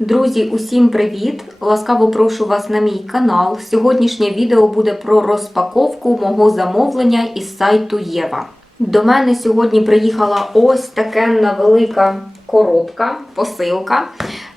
Друзі, усім привіт! Ласкаво прошу вас на мій канал. Сьогоднішнє відео буде про розпаковку мого замовлення із сайту Єва. До мене сьогодні приїхала ось така велика коробка, посилка.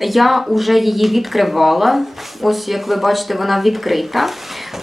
Я вже її відкривала. Ось, як ви бачите, вона відкрита.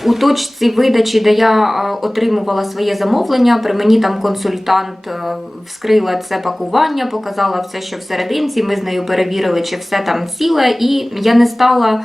У точці видачі, де я е, отримувала своє замовлення, при мені там консультант е, вскрила це пакування, показала все, що всерединці. Ми з нею перевірили, чи все там ціле, і я не стала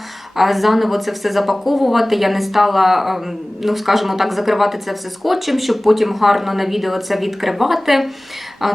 заново це все запаковувати. Я не стала, ем, ну скажімо так, закривати це все скотчем, щоб потім гарно на відео це відкривати.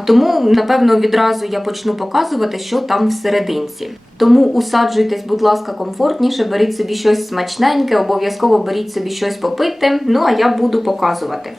Тому, напевно, відразу я почну показувати, що там всерединці. Тому усаджуйтесь, будь ласка, комфортніше, беріть собі щось смачненьке, обов'язково беріть собі щось попити. Ну а я буду показувати.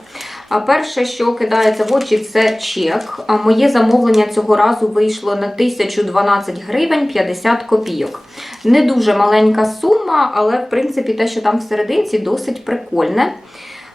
А перше, що кидається в очі, це чек. А моє замовлення цього разу вийшло на 1012 гривень 50 копійок. Не дуже маленька сума, але в принципі те, що там всерединці, досить прикольне.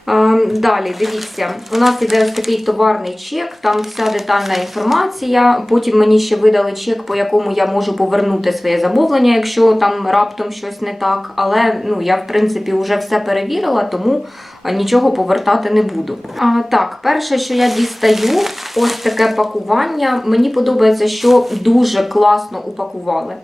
Ем, Далі, дивіться, у нас іде ось такий товарний чек, там вся детальна інформація. Потім мені ще видали чек, по якому я можу повернути своє замовлення, якщо там раптом щось не так. Але ну, я, в принципі, вже все перевірила, тому нічого повертати не буду. А, так, перше, що я дістаю, ось таке пакування. Мені подобається, що дуже класно упакували.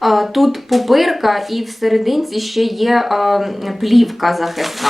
А, Тут пупирка і всерединці ще є а, плівка захисна.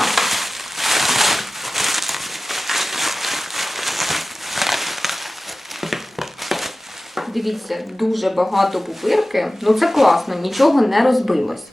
Дивіться, дуже багато пупирки. Ну це класно, нічого не розбилось.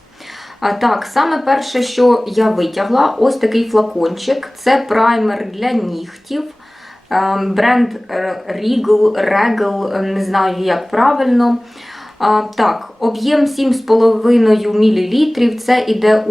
А так, саме перше, що я витягла, ось такий флакончик. Це праймер для нігтів. Ем, Бренд Regal, Regal, не знаю, як правильно. А, так, об'єм 7,5 мл. Це іде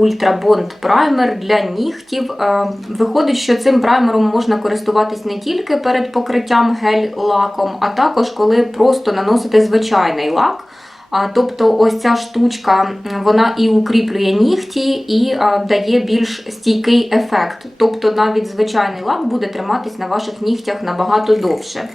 Bond праймер для нігтів. А, виходить, що цим праймером можна користуватись не тільки перед покриттям гель-лаком, а також коли просто наносите звичайний лак. А, тобто ось ця штучка вона і укріплює нігті, і а, дає більш стійкий ефект. Тобто навіть звичайний лак буде триматись на ваших нігтях набагато довше.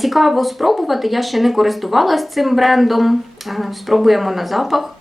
Цікаво спробувати, я ще не користувалась цим брендом. Е, Спробуємо на запах.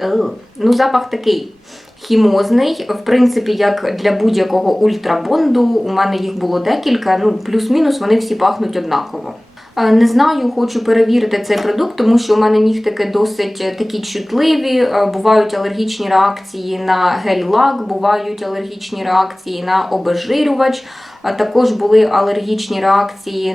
Е, Ну, запах такий хімозний. В принципі, як для будь-якого ультрабонду, у мене їх було декілька, ну, плюс-мінус вони всі пахнуть однаково. Е, Не знаю, хочу перевірити цей продукт, тому що у мене нігтики досить е, такі чутливі. е, Бувають алергічні реакції на гель-лак, бувають алергічні реакції на обезжирювач. Також були алергічні реакції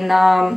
на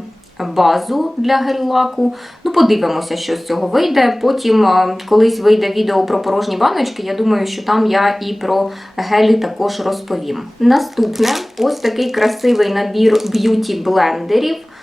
базу для гель-лаку. Ну, подивимося, що з цього вийде. Потім колись вийде відео про порожні баночки. Я думаю, що там я і про гелі також розповім. Наступне ось такий красивий набір б'юті блендерів а,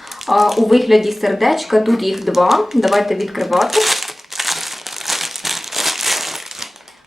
у вигляді сердечка. Тут їх два. Давайте відкривати.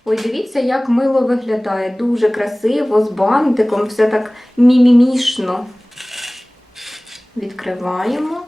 Ой, дивіться, як мило виглядає. Дуже красиво, з бантиком, все так мімімішно. Відкриваємо.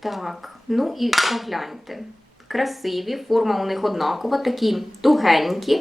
Так, ну і погляньте. Красиві, форма у них однакова, такі тугенькі.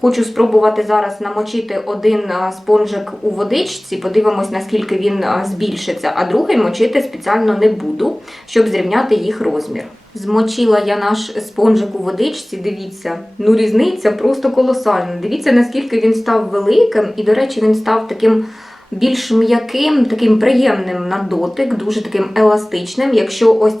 Хочу спробувати зараз намочити один спонжик у водичці, подивимось, наскільки він збільшиться, а другий мочити спеціально не буду, щоб зрівняти їх розмір. Змочила я наш спонжик у водичці, дивіться, ну різниця просто колосальна. Дивіться, наскільки він став великим, і, до речі, він став таким більш м'яким, таким приємним на дотик, дуже таким еластичним. Якщо ось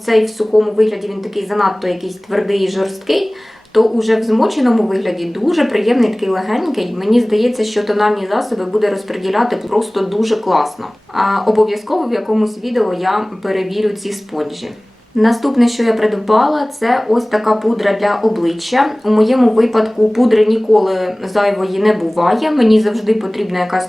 цей в сухому вигляді він такий занадто якийсь твердий і жорсткий, то уже в змоченому вигляді дуже приємний, такий легенький. Мені здається, що тональні засоби буде розподіляти просто дуже класно. А обов'язково в якомусь відео я перевірю ці спонжі. Наступне, що я придбала, це ось така пудра для обличчя. У моєму випадку пудри ніколи зайвої не буває. Мені завжди потрібна якась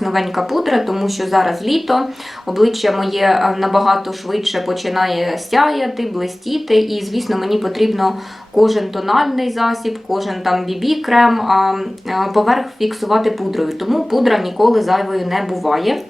новенька пудра, тому що зараз літо, обличчя моє е, набагато швидше починає сяяти, блистіти. І, звісно, мені потрібно кожен тональний засіб, кожен там бібі-крем а, а, поверх фіксувати пудрою. Тому пудра ніколи зайвою не буває.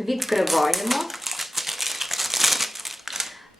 Відкриваємо.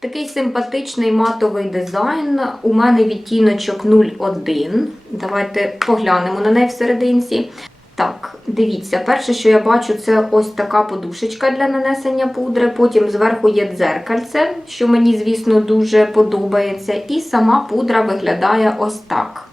Такий симпатичний матовий дизайн. У мене відтіночок 01. Давайте поглянемо на неї всерединці. Так, дивіться, перше, що я бачу, це ось така подушечка для нанесення пудри. Потім зверху є дзеркальце, що мені, звісно, дуже подобається. І сама пудра виглядає ось так.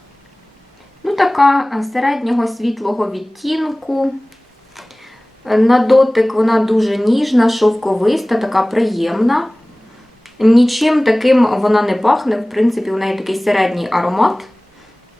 Ну, така середнього світлого відтінку. На дотик вона дуже ніжна, шовковиста, така приємна. Нічим таким вона не пахне, в принципі, у неї такий середній аромат.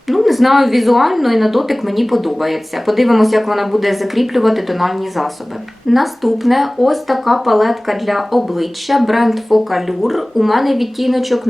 Ну, не знаю, візуально і на дотик мені подобається. Подивимось, як вона буде закріплювати тональні засоби. Наступне ось така палетка для обличчя бренд Focallure. У мене відтіночок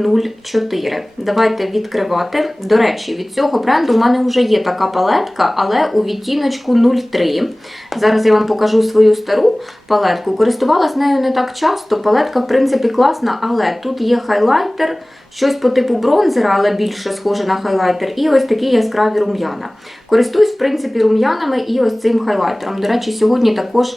04. Давайте відкривати. До речі, від цього бренду у мене вже є така палетка, але у відтіночку 03. Зараз я вам покажу свою стару палетку. Користувалась нею не так часто. Палетка, в принципі, класна, але тут є хайлайтер. Щось по типу бронзера, але більше схоже на хайлайтер, і ось такі яскраві рум'яна. Користуюсь, в принципі, рум'янами і ось цим хайлайтером. До речі, сьогодні також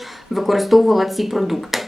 використовувала ці продукти.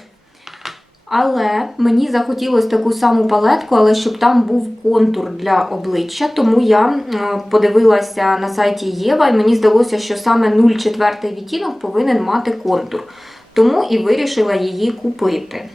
Але мені захотілося таку саму палетку, але щоб там був контур для обличчя. Тому я подивилася на сайті Єва, і мені здалося, що саме 0,4 відтінок повинен мати контур. Тому і вирішила її купити.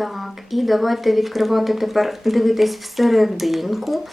Так, і давайте відкривати тепер, дивитись всерединку.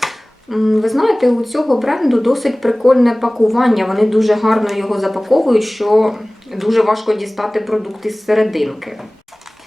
Ви знаєте, у цього бренду досить прикольне пакування. Вони дуже гарно його запаковують, що дуже важко дістати продукти з серединки.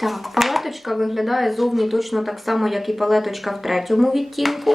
Так, палеточка виглядає зовні точно так само, як і палеточка в третьому відтінку.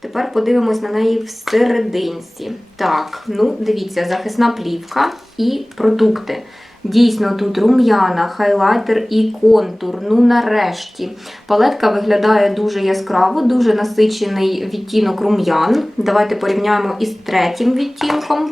Тепер подивимось на неї всерединці. Так, ну дивіться, захисна плівка і продукти. Дійсно, тут рум'яна, хайлайтер і контур. Ну, нарешті. Палетка виглядає дуже яскраво, дуже насичений відтінок рум'ян. Давайте порівняємо із третім відтінком.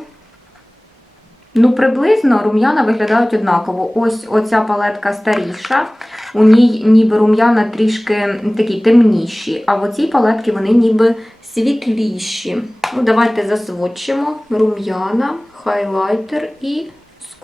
Ну, приблизно рум'яна виглядають однаково. Ось оця палетка старіша, у ній ніби рум'яна трішки такі темніші, а в оцій палетці вони ніби світліші. Ну, давайте засводчимо рум'яна, хайлайтер і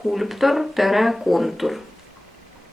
скульптор-контур.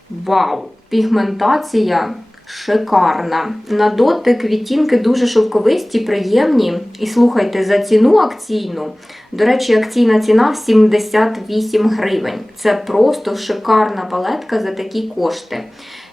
Вау! Пігментація шикарна. На дотик відтінки дуже шовковисті, приємні. І слухайте, за ціну акційну, до речі, акційна ціна 78 гривень. Це просто шикарна палетка за такі кошти.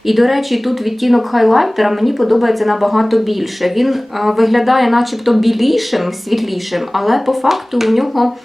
І, до речі, тут відтінок хайлайтера мені подобається набагато більше. Він е, виглядає начебто білішим, світлішим, але по факту у нього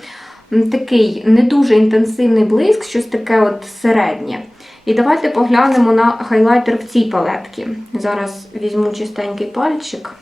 такий не дуже інтенсивний блиск, щось таке от середнє. І давайте поглянемо на хайлайтер в цій палетці. Зараз візьму чистенький пальчик.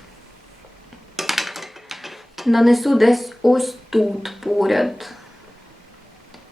Нанесу десь ось тут поряд.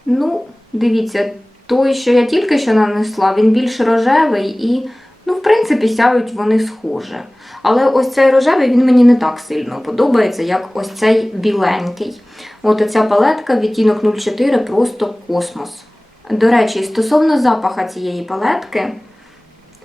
Ну, дивіться, той, що я тільки що нанесла, він більш рожевий і, ну, в принципі, сяють вони схоже. Але ось цей рожевий він мені не так сильно подобається, як ось цей біленький. От оця палетка, відтінок 04, просто космос. До речі, стосовно запаха цієї палетки,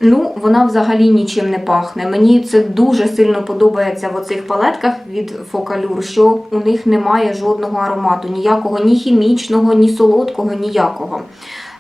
ну, вона взагалі нічим не пахне. Мені це дуже сильно подобається в оцих палетках від Focallure, що у них немає жодного аромату, ніякого, ні хімічного, ні солодкого, ніякого.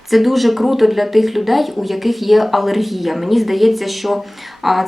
Це дуже круто для тих людей, у яких є алергія. Мені здається, що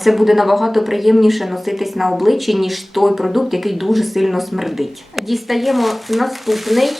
це буде набагато приємніше носитись на обличчі, ніж той продукт, який дуже сильно смердить. Дістаємо наступний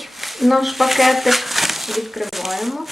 наш пакетик, відкриваємо.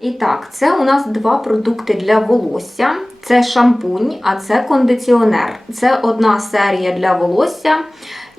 І так, це у нас два продукти для волосся. Це шампунь, а це кондиціонер. Це одна серія для волосся.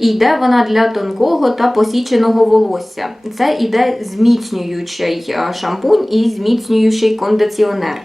І йде вона для тонкого та посіченого волосся. Це йде зміцнюючий е, шампунь і зміцнюючий кондиціонер.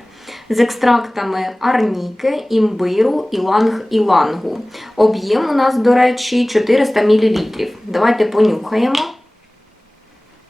З екстрактами арніки, імбиру, іланг-ілангу. Об'єм у нас, до речі, 400 мл. Давайте понюхаємо.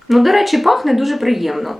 Ну, до речі, пахне дуже приємно.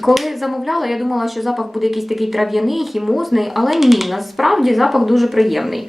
Коли замовляла, я думала, що запах буде якийсь такий трав'яний, хімозний, але ні, насправді запах дуже приємний.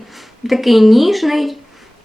Такий ніжний,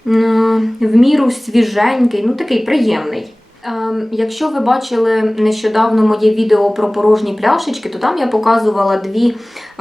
в міру свіженький, ну такий приємний. Ем, Якщо ви бачили нещодавно моє відео про порожні пляшечки, то там я показувала дві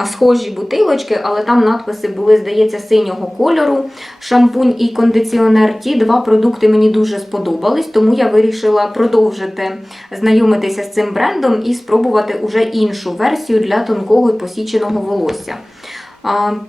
схожі бутилочки, але там надписи були, здається, синього кольору. Шампунь і кондиціонер. Ті два продукти мені дуже сподобались, тому я вирішила продовжити знайомитися з цим брендом і спробувати уже іншу версію для тонкого і посіченого волосся.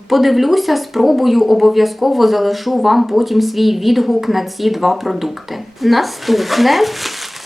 Подивлюся, спробую, обов'язково залишу вам потім свій відгук на ці два продукти. Наступне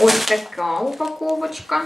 ось така упаковочка.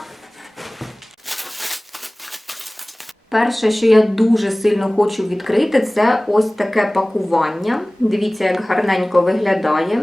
Перше, що я дуже сильно хочу відкрити, це ось таке пакування. Дивіться, як гарненько виглядає.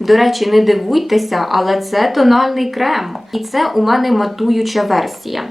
До речі, не дивуйтеся, але це тональний крем. І це у мене матуюча версія.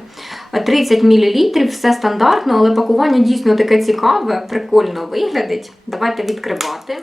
30 мл, все стандартно, але пакування дійсно таке цікаве, прикольно виглядить. Давайте відкривати.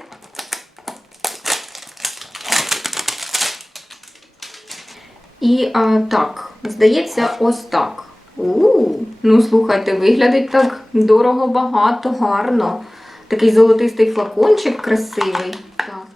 І а, так, здається, ось так. У, ну слухайте, виглядить так дорого, багато, гарно. Такий золотистий флакончик красивий. Так,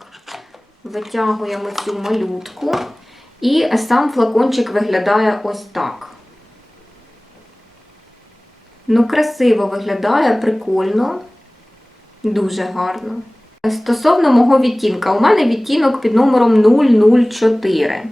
витягуємо цю малютку. І сам флакончик виглядає ось так. Ну, красиво виглядає, прикольно. Дуже гарно. Стосовно мого відтінка, у мене відтінок під номером 004.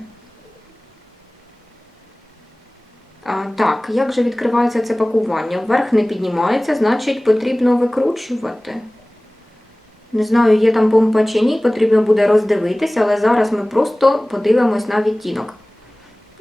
А, так, як же відкривається це пакування? Вверх не піднімається, значить потрібно викручувати. Не знаю, є там помпа чи ні, потрібно буде роздивитися, але зараз ми просто подивимось на відтінок.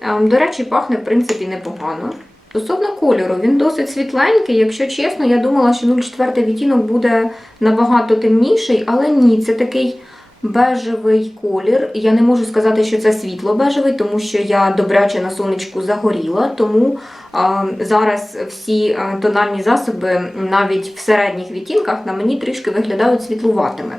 А, До речі, пахне, в принципі, непогано. Стосовно кольору, він досить світленький. Якщо чесно, я думала, що 04 відтінок буде набагато темніший, але ні, це такий бежевий колір. Я не можу сказати, що це світло-бежевий, тому що я добряче на сонечку загоріла, тому а, зараз всі тональні засоби, навіть в середніх відтінках, на мені трішки виглядають світлуватими.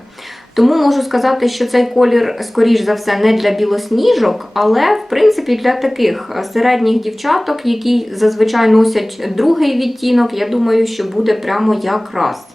Тому можу сказати, що цей колір, скоріш за все, не для білосніжок, але в принципі для таких середніх дівчаток, які зазвичай носять другий відтінок, я думаю, що буде прямо якраз.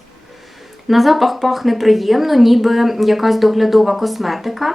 На запах пахне приємно, ніби якась доглядова косметика.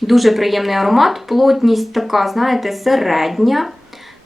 Дуже приємний аромат, плотність така, знаєте, середня.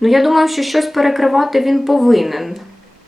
Ну, я думаю, що щось перекривати він повинен.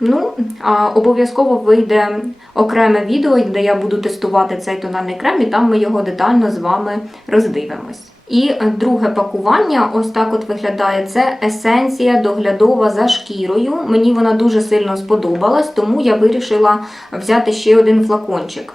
Ну, а обов'язково вийде окреме відео, де я буду тестувати цей тональний крем, і там ми його детально з вами роздивимось. І друге пакування, ось так от виглядає. Це есенція доглядова за шкірою. Мені вона дуже сильно сподобалась, тому я вирішила взяти ще один флакончик.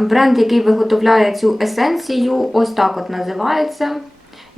Бренд, який виготовляє цю есенцію, ось так от називається.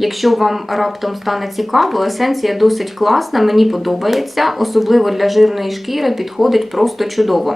Якщо вам раптом стане цікаво, есенція досить класна, мені подобається, особливо для жирної шкіри підходить просто чудово.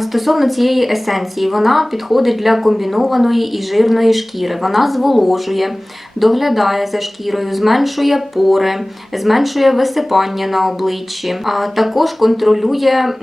Стосовно цієї есенції, вона підходить для комбінованої і жирної шкіри. Вона зволожує, доглядає за шкірою, зменшує пори, зменшує висипання на обличчі, а також контролює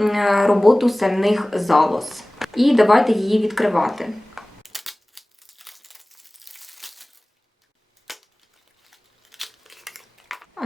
роботу сальних залоз. І давайте її відкривати.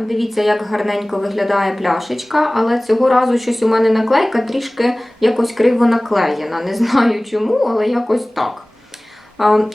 Дивіться, як гарненько виглядає пляшечка, але цього разу щось у мене наклейка трішки якось криво наклеєна. Не знаю чому, але якось так.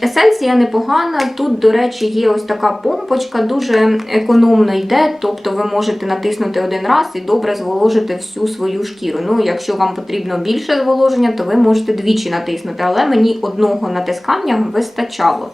Есенція непогана. Тут, до речі, є ось така помпочка, дуже економно йде, тобто ви можете натиснути один раз і добре зволожити всю свою шкіру. Ну, Якщо вам потрібно більше зволоження, то ви можете двічі натиснути, але мені одного натискання вистачало.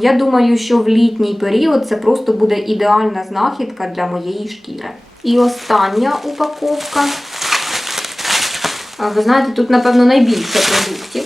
Я думаю, що в літній період це просто буде ідеальна знахідка для моєї шкіри. І остання упаковка. Ви знаєте, тут, напевно, найбільше продуктів.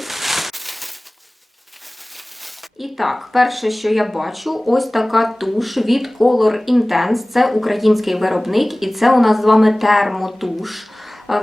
І так, перше, що я бачу, ось така туш від Color Intense. Це український виробник, і це у нас з вами термотуш.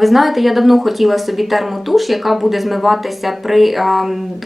Ви знаєте, я давно хотіла собі термотуш, яка буде змиватися при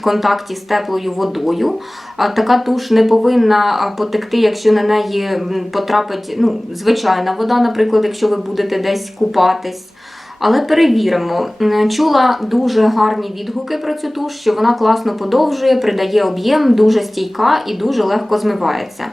контакті з теплою водою. Така туш не повинна потекти, якщо на неї потрапить ну, звичайна вода, наприклад, якщо ви будете десь купатись. Але перевіримо. Чула дуже гарні відгуки про цю туш, що вона класно подовжує, придає об'єм, дуже стійка і дуже легко змивається.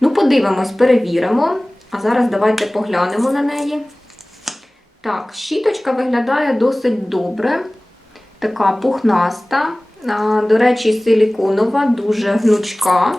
Ну, подивимось, перевіримо. А зараз давайте поглянемо на неї. Так, щіточка виглядає досить добре. Така пухнаста. До речі, силіконова, дуже гнучка.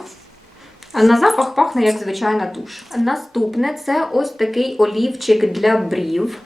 На запах пахне як звичайна туш. Наступне це ось такий олівчик для брів.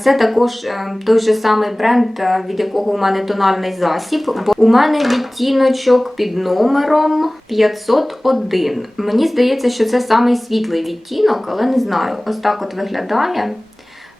Це також е, той же самий бренд, е, від якого у мене тональний засіб. Бо у мене відтіночок під номером 501. Мені здається, що це самий світлий відтінок, але не знаю. Ось так от виглядає.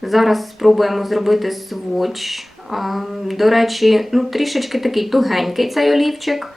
Зараз спробуємо зробити сводч. До речі, ну, трішечки такий тугенький цей олівчик.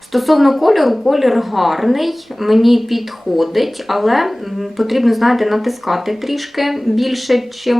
Стосовно кольору, колір гарний, мені підходить, але потрібно, знаєте, натискати трішки більше, ніж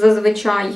зазвичай.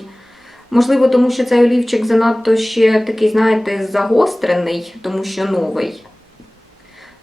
Можливо, тому що цей олівчик занадто ще такий, знаєте, загострений, тому що новий.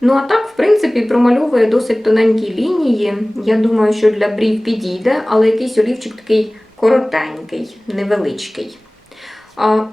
Ну, а так, в принципі, промальовує досить тоненькі лінії. Я думаю, що для брів підійде, але якийсь олівчик такий коротенький, невеличкий.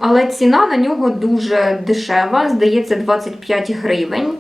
Але ціна на нього дуже дешева, здається, 25 гривень.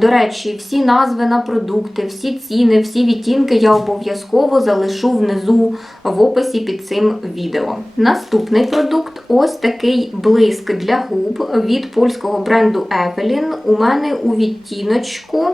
До речі, всі назви на продукти, всі ціни, всі відтінки я обов'язково залишу внизу в описі під цим відео. Наступний продукт ось такий блиск для губ від польського бренду Evelyn. У мене у відтіночку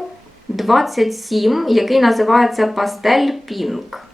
27, який називається Pastel Pink.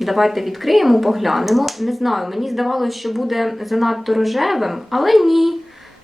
Давайте відкриємо, поглянемо. Не знаю, мені здавалося, що буде занадто рожевим, але ні.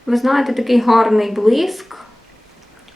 Ви знаєте, такий гарний блиск.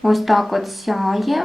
Ось так от сяє.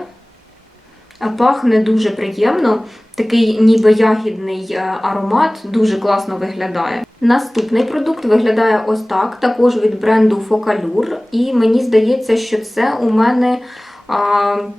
Пахне дуже приємно. Такий ніби ягідний е, аромат, дуже класно виглядає. Наступний продукт виглядає ось так, також від бренду Focallure. І мені здається, що це у мене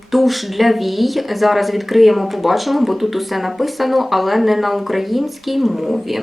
туш для вій. Зараз відкриємо, побачимо, бо тут усе написано, але не на українській мові.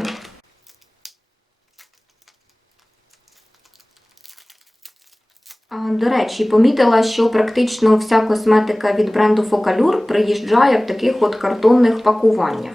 До речі, помітила, що практично вся косметика від бренду Focallure приїжджає в таких от картонних пакуваннях.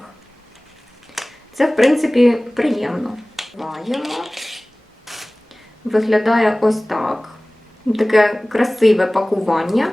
Це, в принципі, приємно. Виглядає ось так. Таке красиве пакування.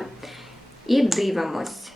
І дивимось.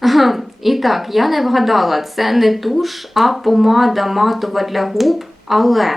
І так, я не вгадала, це не туш, а помада матова для губ, але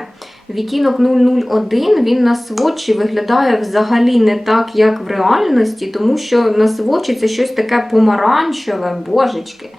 відтінок 001 він на сводчі виглядає взагалі не так, як в реальності, тому що на сводчі це щось таке помаранчеве, божечки.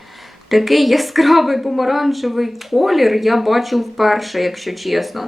Такий яскравий помаранчевий колір я бачу вперше, якщо чесно.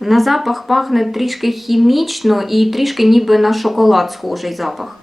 На запах пахне трішки хімічно і трішки ніби на шоколад схожий запах.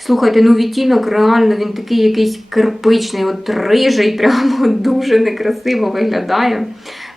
Слухайте, ну відтінок реально він такий якийсь кирпичний, от рижий, прямо дуже некрасиво виглядає.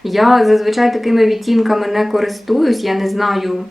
Я зазвичай такими відтінками не користуюсь, я не знаю,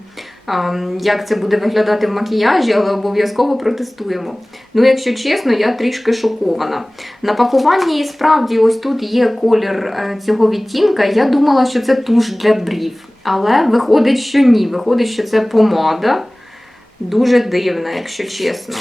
як це буде виглядати в макіяжі, але обов'язково протестуємо. Ну, якщо чесно, я трішки шокована. На пакуванні справді ось тут є колір е, цього відтінка. Я думала, що це туш для брів. Але виходить, що ні. Виходить, що це помада. Дуже дивна, якщо чесно.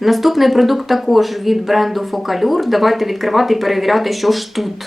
Наступний продукт також від бренду Focallure. Давайте відкривати і перевіряти, що ж тут.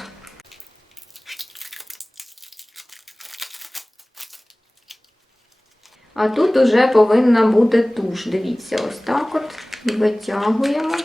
А тут уже повинна бути туш. Дивіться, ось так от витягуємо.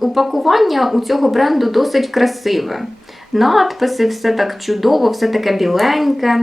Упакування у цього бренду досить красиве. Надписи, все так чудово, все таке біленьке.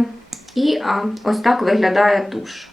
І ось так виглядає туш.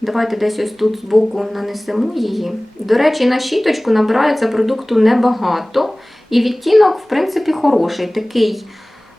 Давайте десь ось тут збоку нанесемо її. До речі, на щіточку набирається продукту небагато. І відтінок, в принципі, хороший. Такий,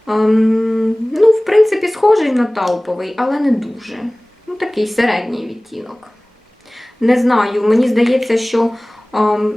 ем, ну, в принципі, схожий на тауповий, але не дуже. Ну, такий середній відтінок. Не знаю, мені здається, що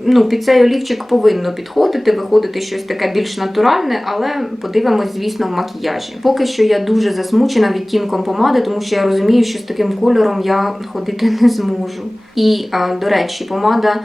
ну, під цей олівчик повинно підходити, виходити щось таке більш натуральне, але подивимось, звісно, в макіяжі. Поки що я дуже засмучена відтінком помади, тому що я розумію, що з таким кольором я ходити не зможу. І, до речі, помада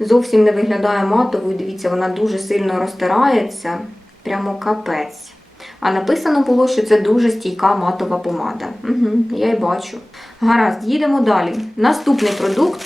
зовсім не виглядає матовою. Дивіться, вона дуже сильно розтирається, прямо капець. А написано було, що це дуже стійка матова помада. Угу, я й бачу. Гаразд, їдемо далі. Наступний продукт,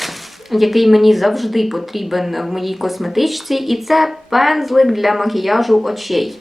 який мені завжди потрібен в моїй косметичці, і це пензлик для макіяжу очей.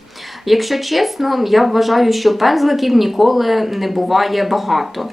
Якщо чесно, я вважаю, що пензликів ніколи не буває багато.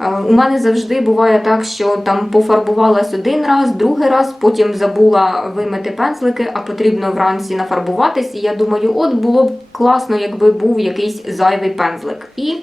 Е, У мене завжди буває так, що там пофарбувалась один раз, другий раз, потім забула вимити пензлики, а потрібно вранці нафарбуватись. І я думаю, от було б класно, якби був якийсь зайвий пензлик. І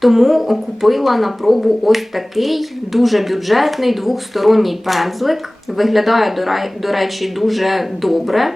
Тому купила на пробу ось такий дуже бюджетний двохсторонній пензлик. Виглядає, до речі, дуже добре.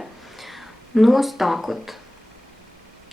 Ну, ось так от.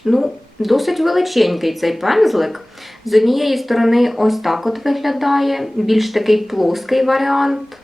Ну, досить величенький цей пензлик. З однієї сторони, ось так от виглядає, більш такий плоский варіант.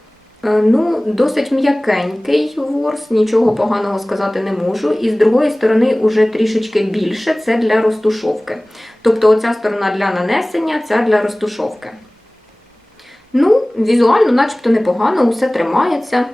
Е, Ну, досить м'якенький ворс, нічого поганого сказати не можу. І з другої сторони, уже трішечки більше це для розтушовки. Тобто, оця сторона для нанесення, ця для розтушовки. Ну, візуально, начебто непогано, усе тримається,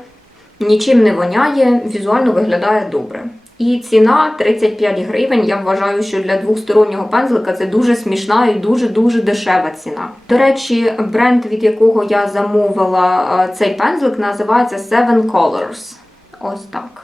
нічим не воняє, візуально виглядає добре. І ціна 35 гривень. Я вважаю, що для двостороннього пензлика це дуже смішна і дуже-дуже дешева ціна. До речі, бренд, від якого я замовила е, цей пензлик, називається Seven Colors. Ось так.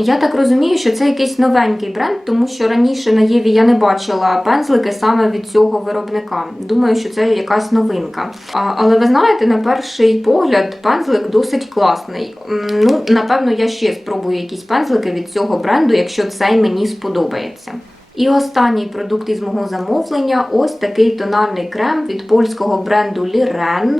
Я так розумію, що це якийсь новенький бренд, тому що раніше на Єві я не бачила пензлики саме від цього виробника. Думаю, що це якась новинка. А, але ви знаєте, на перший погляд пензлик досить класний. Ну, напевно, я ще спробую якісь пензлики від цього бренду, якщо цей мені сподобається. І останній продукт із мого замовлення ось такий тональний крем від польського бренду Liren.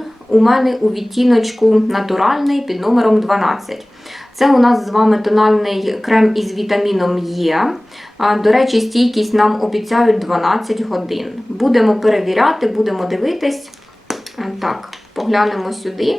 У мене у відтіночку натуральний під номером 12. Це у нас з вами тональний крем із вітаміном Е. До речі, стійкість нам обіцяють 12 годин. Будемо перевіряти, будемо дивитись. Так, поглянемо сюди.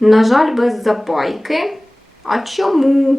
На жаль, без запайки. А чому?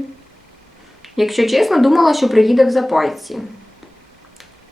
Якщо чесно, думала, що приїде в запайці.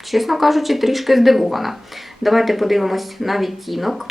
Чесно кажучи, трішки здивована. Давайте подивимось на відтінок.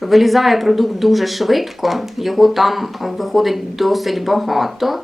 Вилізає продукт дуже швидко, його там виходить досить багато.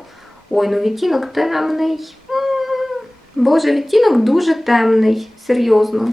Ой, ну відтінок темний. Боже, відтінок дуже темний, серйозно.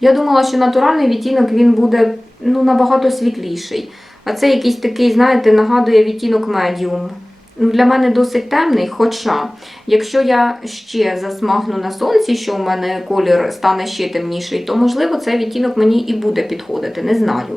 Я думала, що натуральний відтінок він буде ну, набагато світліший. А це якийсь такий, знаєте, нагадує відтінок медіум. Ну, Для мене досить темний, хоча, якщо я ще засмагну на сонці, що у мене колір стане ще темніший, то можливо цей відтінок мені і буде підходити, не знаю.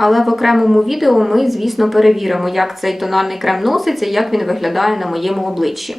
Але в окремому відео ми, звісно, перевіримо, як цей тональний крем носиться і як він виглядає на моєму обличчі.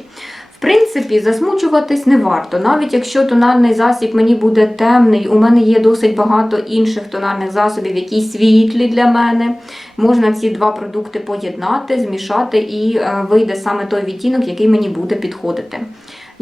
В принципі, засмучуватись не варто. Навіть якщо тональний засіб мені буде темний, у мене є досить багато інших тональних засобів, які світлі для мене. Можна ці два продукти поєднати, змішати і е, вийде саме той відтінок, який мені буде підходити.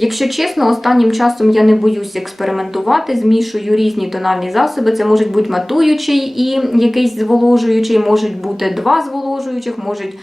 Якщо чесно, останнім часом я не боюся експериментувати, змішую різні тональні засоби. Це можуть бути матуючий і якийсь зволожуючий, можуть бути два зволожуючих, можуть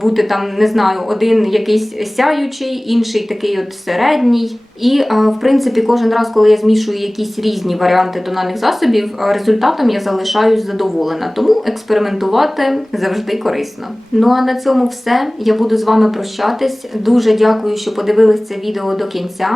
бути там, не знаю, один якийсь сяючий, інший такий от середній. І, е, в принципі, кожен раз, коли я змішую якісь різні варіанти тональних засобів, е, результатом я залишаюсь задоволена. Тому експериментувати завжди корисно. Ну а на цьому все. Я буду з вами прощатись. Дуже дякую, що подивились це відео до кінця.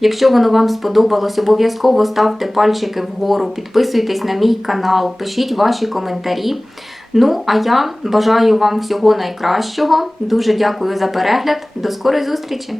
Якщо воно вам сподобалось, обов'язково ставте пальчики вгору, підписуйтесь на мій канал, пишіть ваші коментарі. Ну, а я бажаю вам всього найкращого. Дуже дякую за перегляд. До скорої зустрічі!